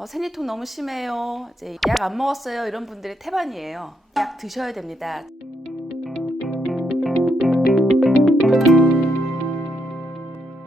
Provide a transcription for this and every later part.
어, 생리통 너무 심해요. 이제 약 안 먹었어요. 이런 분들이 태반이에요. 약 드셔야 됩니다.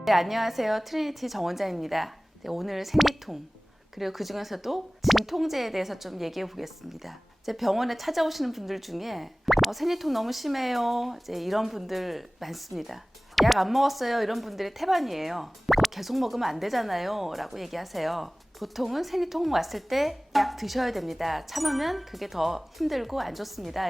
네, 안녕하세요. 트리니티 정원장입니다. 네, 오늘 생리통 그리고 그 중에서도 진통제에 대해서 좀 얘기해 보겠습니다. 이제 병원에 찾아오시는 분들 중에 어, 생리통 너무 심해요. 이제 이런 분들 많습니다. 약 안 먹었어요. 이런 분들이 태반이에요. 그거 계속 먹으면 안 되잖아요. 라고 얘기하세요. 보통은 생리통 왔을 때 약 드셔야 됩니다. 참으면 그게 더 힘들고 안 좋습니다.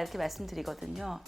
이렇게 말씀드리거든요.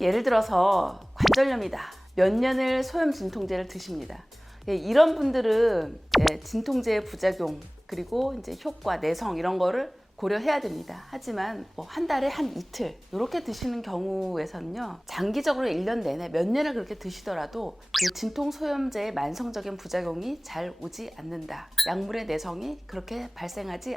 예를 들어서 관절염이다. 몇 년을 소염 진통제를 드십니다. 예, 이런 분들은 예, 진통제의 부작용 그리고 이제 효과, 내성 이런 거를 고려해야 됩니다. 하지만 뭐 한 달에 한 이틀 이렇게 드시는 경우에서는요 장기적으로 1년 내내 몇 년을 그렇게 드시더라도 그 진통 소염제의 만성적인 부작용이 잘 오지 않는다. 약물의 내성이 그렇게 발생하지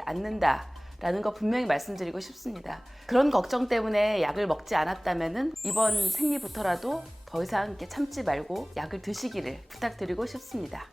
않는다. 라는 거 분명히 말씀드리고 싶습니다. 그런 걱정 때문에 약을 먹지 않았다면은 이번 생리부터라도 더 이상 참지 말고 약을 드시기를 부탁드리고 싶습니다.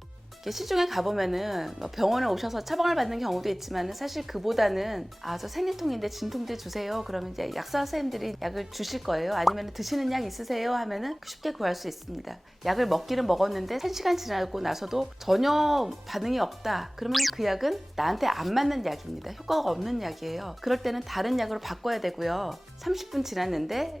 시중에 가보면은 뭐 병원에 오셔서 처방을 받는 경우도 있지만 사실 그보다는 아 저 생리통인데 진통제 주세요. 그러면 이제 약사 선생님들이 약을 주실 거예요. 아니면 드시는 약 있으세요? 하면은 쉽게 구할 수 있습니다. 약을 먹기는 먹었는데 1시간 지나고 나서도 전혀 반응이 없다. 그러면 그 약은 나한테 안 맞는 약입니다. 효과가 없는 약이에요. 그럴 때는 다른 약으로 바꿔야 되고요. 30분 지났는데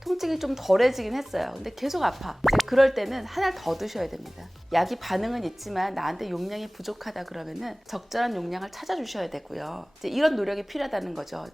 통증이 좀 덜해지긴 했어요. 근데 계속 아파. 그럴 때는 하나를 더 드셔야 됩니다. 약이 반응은 있지만 나한테 용량이 부족하다 그러면은 적절한 용량을 찾아주셔야 되고요. 이제 이런 노력이 필요하다는 거죠.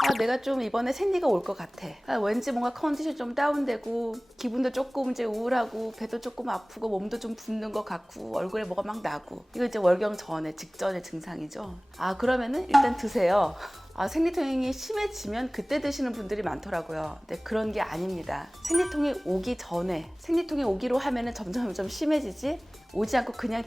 아, 내가 좀 이번에 생리가 올 것 같아. 아, 왠지 뭔가 컨디션 좀 다운되고, 기분도 조금 이제 우울하고, 배도 조금 아프고, 몸도 좀 붓는 것 같고, 얼굴에 뭐가 막 나고. 이거 이제 월경 전에, 직전의 증상이죠. 아, 그러면은 일단 드세요. 아, 생리통이 심해지면 그때 드시는 분들이 많더라고요. 근데 그런 게 아닙니다. 생리통이 오기 전에, 생리통이 오기로 하면은 점점 점점 심해지지, 오지 않고 그냥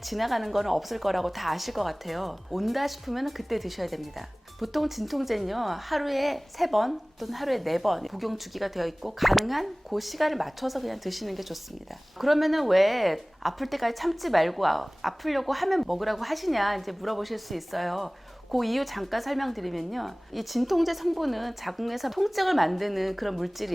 지나가는 거는 없을 거라고 다 아실 것 같아요. 온다 싶으면 그때 드셔야 됩니다. 보통 진통제는요 하루에 세 번 또는 하루에 네 번 복용 주기가 되어 있고 가능한 그 시간을 맞춰서 그냥 드시는 게 좋습니다. 그러면은 왜 아플 때까지 참지 말고 아- 아프려고 하면 먹으라고 하시냐 이제 물어보실 수 있어요. 그 이유 잠깐 설명드리면요. 이 진통제 성분은 자궁에서 통증을 만드는 그런 물질이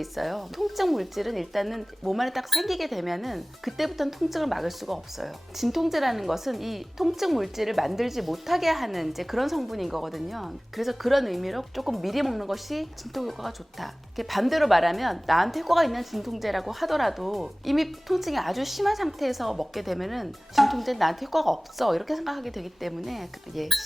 있어요. 통증 물질은 일단은 몸 안에 딱 생기게 되면은 그때부터는 통증을 막을 수가 없어요. 진통제라는 것은 이 통증 물질을 만들지 못하게 하는 이제 그런 성분인 거거든요. 그래서 그런 의미로 조금 미리 먹는 것이 진통 효과가 좋다. 반대로 말하면 나한테 효과가 있는 진통제라고 하더라도 이미 통증이 아주 심한 상태에서 먹게 되면은 진통제는 나한테 효과가 없어 이렇게 생각하게 되기 때문에 그- 예,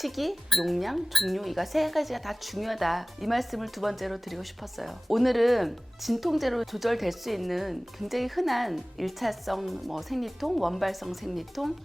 시기, 용량, 종류 이가 세 가지가 다 중요하다 이 말씀을 두 번째로 드리고 싶었어요. 오늘은 진통제로 조절될 수 있는 굉장히 흔한 일차성 뭐 생리통, 원발성 생리통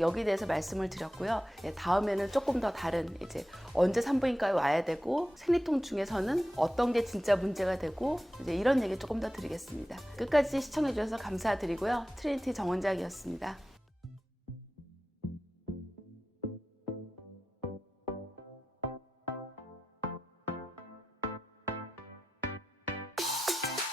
여기에 대해서 말씀을 드렸고요. 예, 다음에는 조금 더 다른 이제 언제 산부인과에 와야 되고 생리통 중에서는 어떤 게 진짜 문제가 되고 이제 이런 얘기 조금 더 드리겠습니다. 끝까지 시청해 주셔서 감사드리고요. 트리니티 정원장이었습니다.